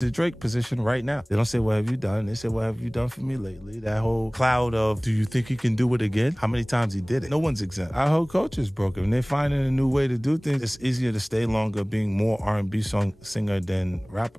the Drake position right now. They don't say, What have you done? They say, What have you done for me lately? That whole cloud of, Do you think he can do it again? How many times he did it? No one's exempt. Our whole culture is broken. They're finding a new way to do things. It's easier to stay longer being more R&B song singer than rapper.